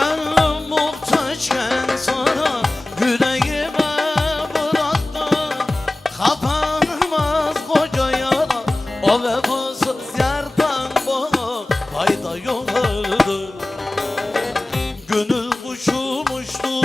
Gönlüm muhtaçken sana yüreğime bıraktım. Kapanmaz koca yara yerden bana fayda yoktu Gönül kuşumuştu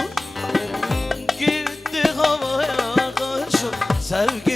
gitti havaya karşı sevgi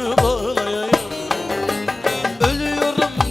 başımı bağlayayım.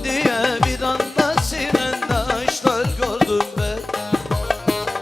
Diye bir anda sinendaşlar gördüm ben.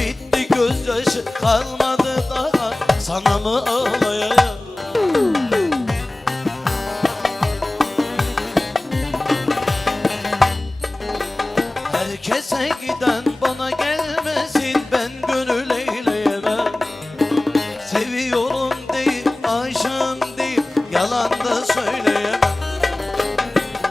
Bitti gözyaşı kalmadı daha. Sana mı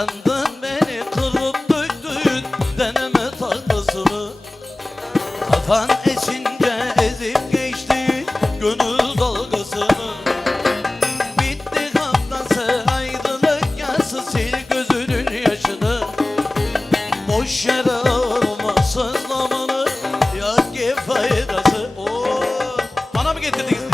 Senden beni kırıp döktüğün deneme tahtasını Kafan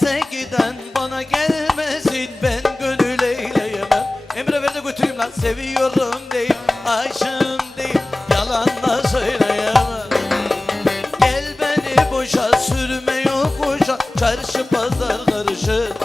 Gelse giden bana gelmesin ben gönül eyleyemem. Emre ver de götüreyim lan seviyorum değil aşığım değil yalan da söyleyemem. Gel beni boşa sürme yokuşa çarşı pazar karışık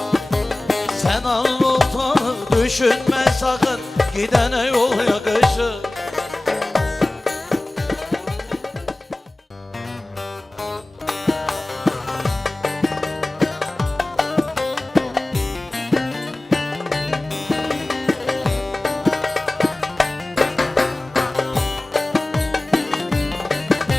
Sen al notanı düşünme sakın gidene yol yakışır.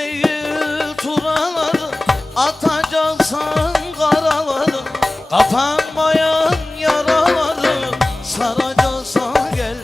değil turaları Atacaksan karaları Kapanmayan yaraları Saracaksan gel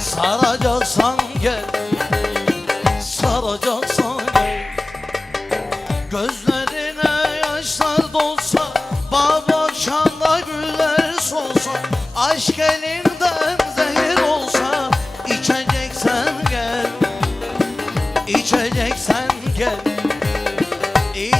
Saracaksan gel Saracaksan gel. Gözlerine yaşlar dolsa Bab akşamda güller solsa Aşk eli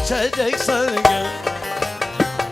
İçeceksen gel.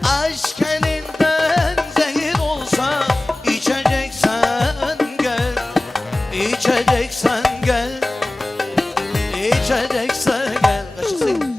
Aşk elinden zehir olsa içeceksen gel. İçeceksen gel. İçeceksen gel. Kaçıksın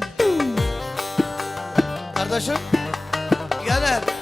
Kardeşim Gel hep.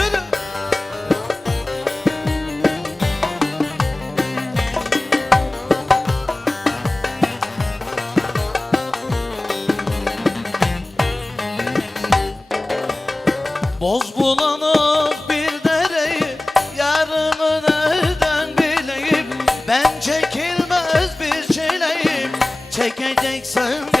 Jackson.